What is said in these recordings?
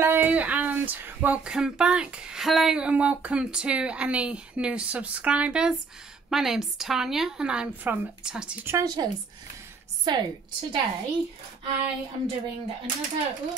Hello and welcome back. Hello and welcome to any new subscribers. My name's Tania and I'm from Tatty Treasures. So today I am doing another oh,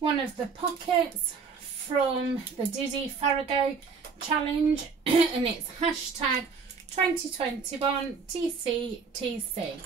one of the pockets from the Dee Dee Fargo challenge and it's hashtag 2021 TCTC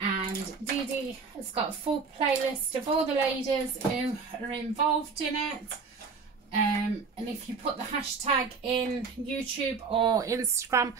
and Dee Dee has got a full playlist of all the ladies who are involved in it. Um, and if you put the hashtag in YouTube or Instagram,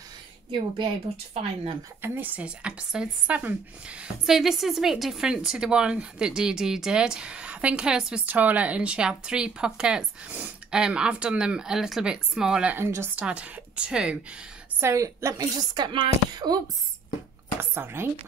you will be able to find them. And this is episode seven. So this is a bit different to the one that Dee Dee did. I think hers was taller and she had three pockets. Um, I've done them a little bit smaller and just had two. So let me just get my, oops, sorry.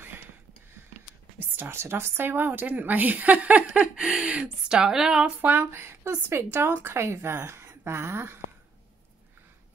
We started off so well, didn't we? started off well. Looks a bit dark over there.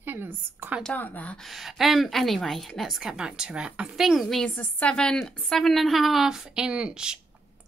It looks quite dark there. Um. Anyway, let's get back to it. I think these are seven, seven and a half inch.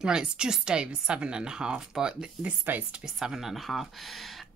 Well, it's just over seven and a half, but this is supposed to be seven and a half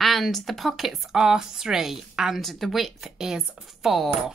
and the pockets are three and the width is four.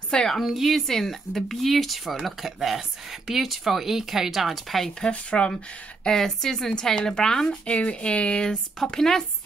So I'm using the beautiful look at this beautiful eco dyed paper from uh, Susan Taylor Brown who is Poppiness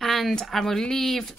and I will leave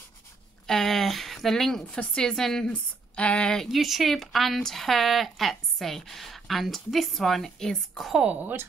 uh, the link for Susan's uh, YouTube and her Etsy. And this one is called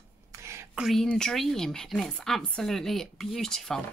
Green Dream and it's absolutely beautiful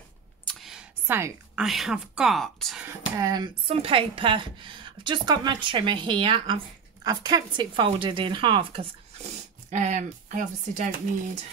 so I have got um, some paper. I've just got my trimmer here. I've I've kept it folded in half because um, I obviously don't need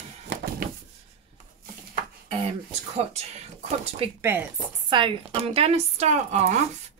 um, to cut cut big bits. So I'm going to start off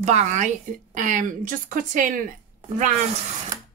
by um, just cutting round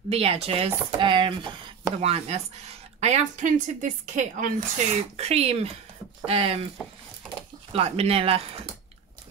the edges, um, the whiteness. I have printed this kit onto cream um, like manila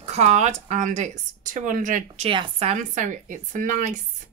card and it's 200 GSM so it's a nice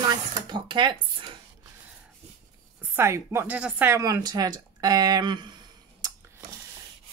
nice for pockets. So what did I say I wanted? Um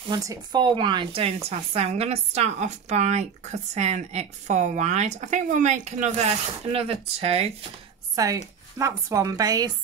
want it four wide don't I? So I'm going to start off by cutting it four wide. I think we'll make another another two. So that's one base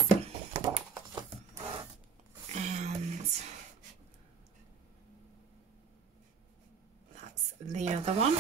the other one.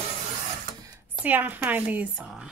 See how high these are.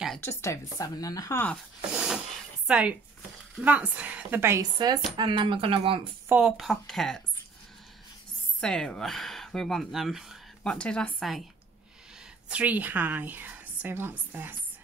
Yeah, just over seven and a half. So that's the bases and then we're going to want four pockets. So we want them, what did I say? Three high. So what's this?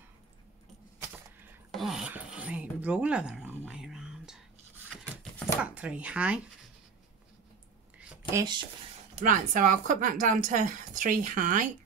Oh, the ruler the wrong way around three high ish. Right so I'll cut that down to three high.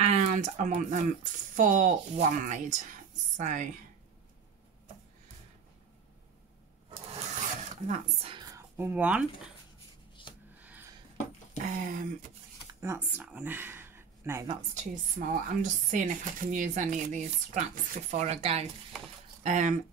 And I want them four wide so. That's one. Um that's not gonna no that's too small. I'm just seeing if I can use any of these scraps before I go um,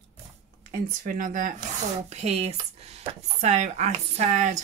into another four piece. So I said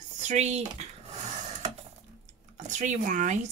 three three wide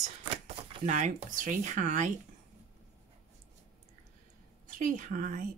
no three high three high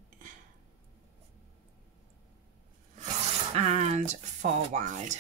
and four wide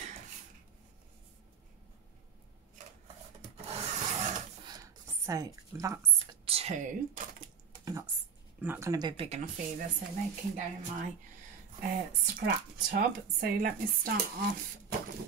So that's two. That's not going to be big enough either, so they can go in my uh, scrap tub. So let me start off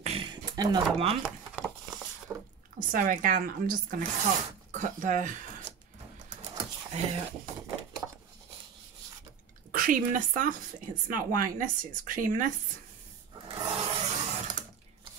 another one. So again, I'm just going to cut, cut the uh, creamness off. It's not whiteness, it's creamness.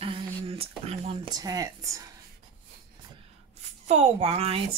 And I want it four wide.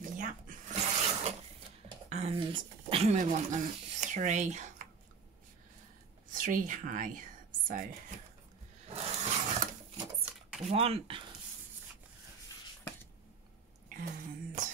Yeah. And we want them three, three high. So it's one and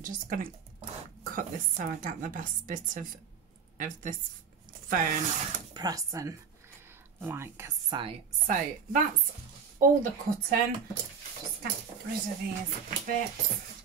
I'm just going to cut this so I get the best bit of of this phone pressing like so. So that's all the cutting. Just get rid of these bits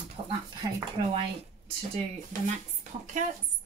and put that paper away to do the next pockets.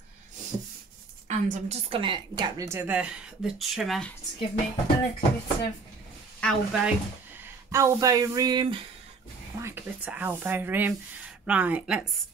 And I'm just going to get rid of the, the trimmer to give me a little bit of elbow, elbow room. like a bit of elbow room. Right, let's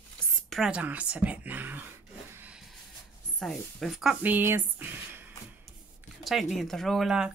spread out a bit now. So we've got these. I don't need the roller.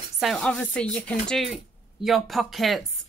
So obviously you can do your pockets,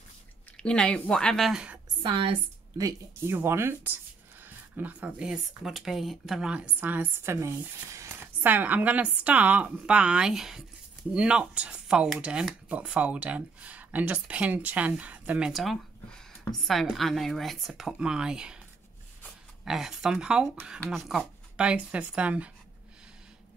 you know, whatever size that you want. And I thought these would be the right size for me. So I'm going to start by not folding, but folding and just pinching the middle. So I know where to put my uh, thumb hole and I've got both of them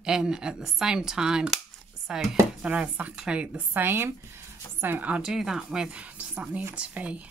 in at the same time so they're exactly the same. So I'll do that with does that need to be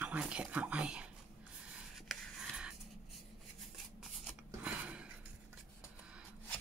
I like it that way.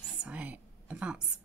So that's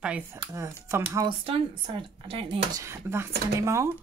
both the thumb holes done so I don't need that anymore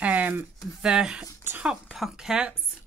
um, the top pockets.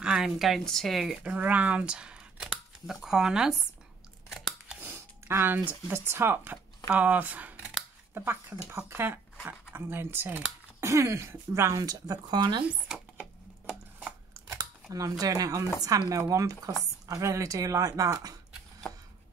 I'm going to round the corners. And the top of the back of the pocket I'm going to round the corners. And I'm doing it on the 10 mil one because I really do like that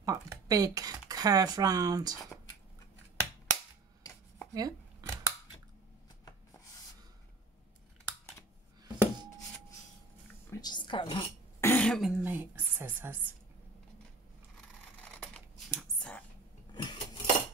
that big curve round. Yeah just got that with my scissors. That's it.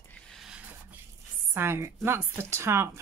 So that's the top.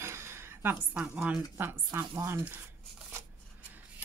That's that one. That's that one.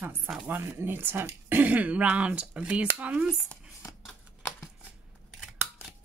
That's that one. Need to round these ones.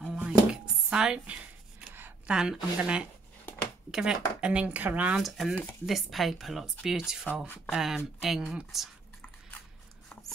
Like so. Then I'm going to give it an ink around and this paper looks beautiful um, inked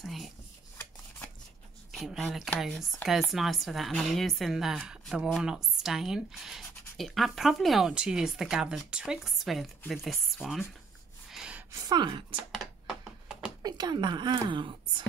See, it really goes goes nice with that. and I'm using the the walnut stain. It, I probably ought to use the gathered twigs with with this one. Fact, let me get that out.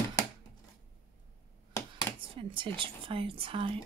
It's vintage photo.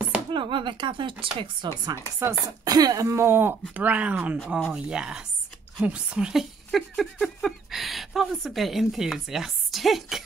Let's have a look what the gathered twigs looks like. So it's a more brown. Oh yes. Oh sorry. that was a bit enthusiastic.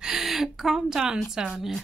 Calm down, Sonia.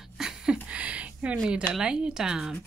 you need a lay down.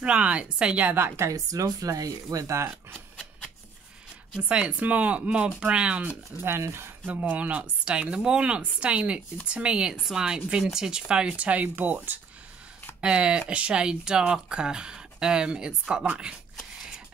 Right, so yeah, that goes lovely with that. And so it's more more brown than the walnut stain. The walnut stain, to me, it's like vintage photo, but uh, a shade darker. Um, it's got like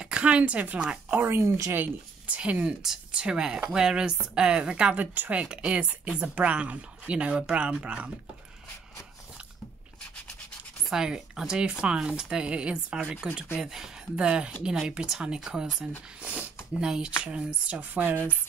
a kind of like orangey tint to it, whereas uh, the gathered twig is is a brown, you know, a brown brown. So I do find that it is very good with the, you know, botanicals and nature and stuff, whereas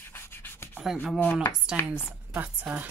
I think the walnut stain's better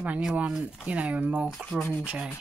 when you want, you know, a more grungy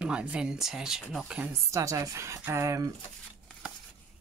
like vintage look instead of um,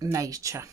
nature.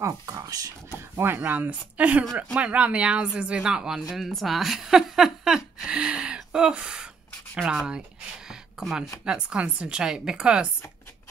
Oh gosh, I went round the went round the houses with that one, didn't I? Oof. Right, come on, let's concentrate because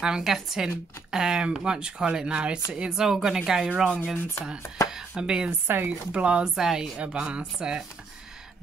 I'm getting um what do you call it now? It's it's all gonna go wrong, isn't it? I'm being so blasé about it.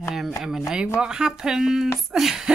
Um, and we know what happens.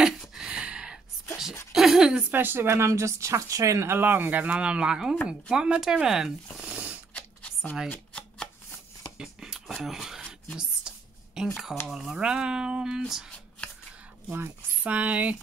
especially, especially when I'm just chattering along and then I'm like, oh, what am I doing? So, Well, just ink all around like so.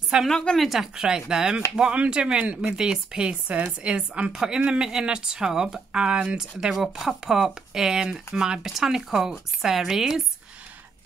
So I'm not going to decorate them. What I'm doing with these pieces is I'm putting them in a tub and they will pop up in my botanical series.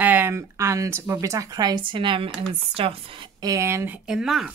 Um, and we'll be decorating them and stuff in, in that.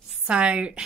So I'm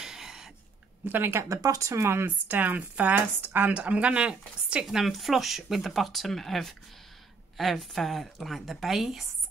going to get the bottom ones down first and I'm going to stick them flush with the bottom of, of uh, like the base.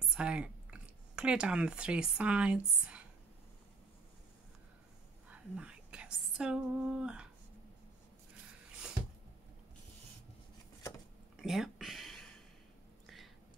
So clear down the three sides like so. Yep.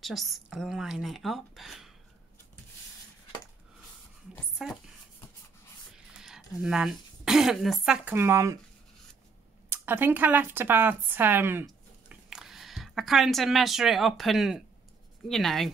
Just line it up. That's it. And then the second one, I think I left about, um, I kind of measure it up and, you know,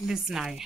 there's no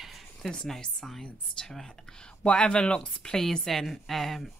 there's no science to it. Whatever looks pleasing um,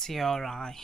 to your eye.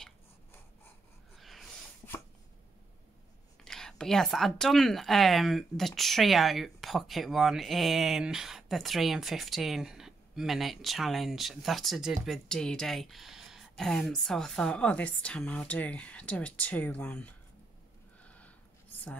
But yes, I've done um, the trio pocket one in the 3 and 15 minute challenge that I did with Dee Dee. Um, so I thought, oh, this time I'll do, do a 2 one. So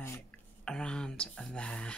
around there.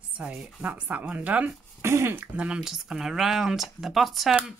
So that's that one done. then I'm just going to round the bottom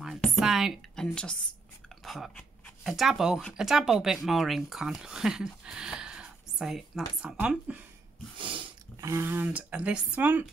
like so and just put a dabble, a dabble bit more ink on. so that's that one. And this one.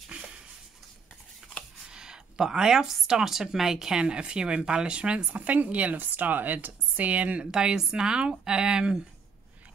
But I have started making a few embellishments. I think you'll have started seeing those now. Um,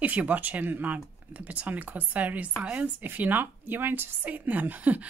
if you're watching my the botanical series that is. If you're not, you won't have seen them.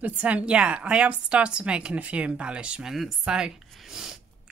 but um, yeah, I have started making a few embellishments. So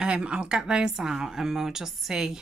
um, I'll get those out and we'll just see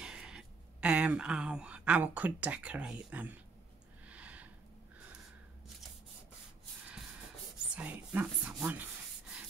um, how, how I could decorate them. So that's that one.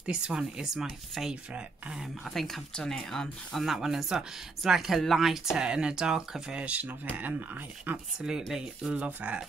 This one is my favourite. Um, I think I've done it on, on that one as well. It's like a lighter and a darker version of it and I absolutely love it.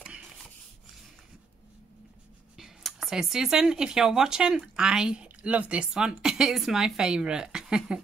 So Susan, if you're watching, I love this one. it's my favourite.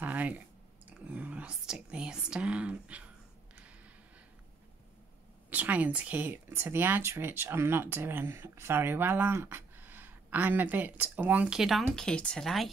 so I'll stick these down. Trying to keep to the edge, which I'm not doing very well at. I'm a bit wonky donkey today.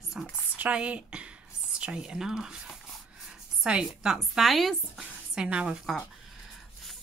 Is that straight? Straight enough. So that's those. So now we've got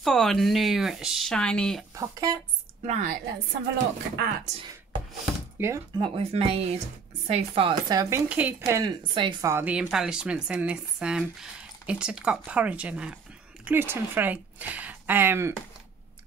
four new shiny pockets. Right, let's have a look at yeah, what we've made so far. So I've been keeping so far the embellishments in this um, it had got porridge in it, gluten free. Um,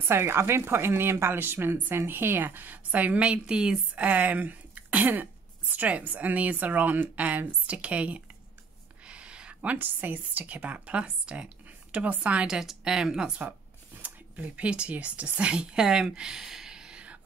so I've been putting the embellishments in here. So I made these um, strips and these are on um, sticky, I want to say sticky back plastic, double-sided, um, that's what Blue Peter used to say. Um,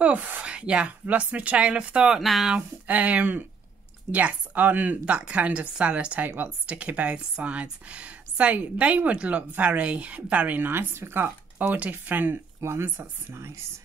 oh, yeah, lost my trail of thought now. Um, yes, on that kind of sellotape, what's sticky both sides. So they would look very, very nice. We've got all different ones. That's nice.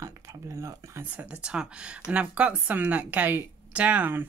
That'd probably look nice at the top. And I've got some that go down.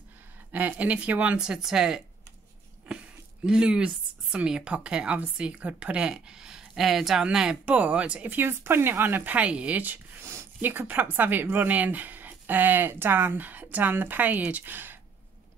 Uh, and if you wanted to lose some of your pocket, obviously you could put it uh, down there. But if you was putting it on a page, you could perhaps have it running uh, down down the page.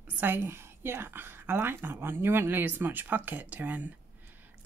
So, yeah. I like that one. You won't lose much pocket doing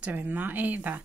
doing that either.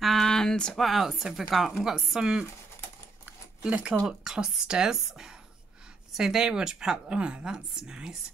And what else have we got? We've got some little clusters. So they would perhaps, oh, that's nice.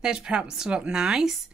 They'd perhaps look nice.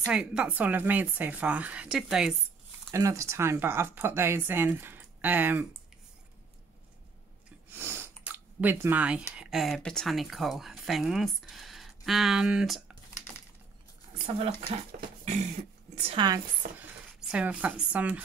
So that's all I've made so far. I did those another time, but I've put those in um, with my uh, botanical things. And let's have a look at tags. So I've got some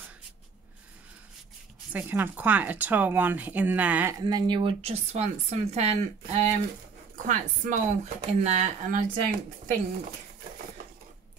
So you can have quite a tall one in there and then you would just want something um, quite small in there and I don't think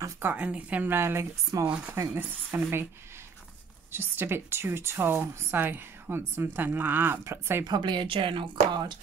I've got anything really small. I think this is going to be just a bit too tall so I want something like that. So probably a journal card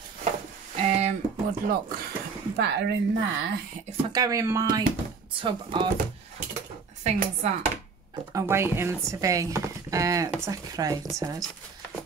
um, would look better in there. If I go in my tub of things that are waiting to be uh, decorated,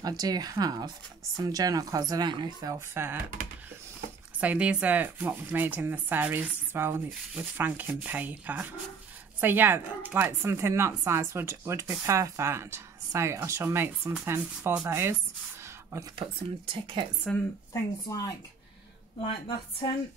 I do have some journal cards. I don't know if they'll fit. So these are what we've made in the series as well with franking paper. So yeah, like something that size would, would be perfect. So I shall make something for those. I could put some tickets and things like like that in.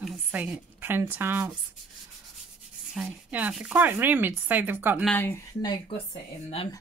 And see printouts. So yeah, they're quite roomy to say they've got no no gusset in them.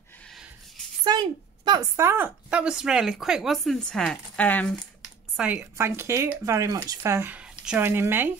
So that's that. That was really quick, wasn't it? Um, so thank you very much for joining me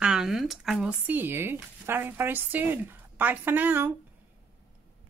and I will see you very very soon. Bye for now.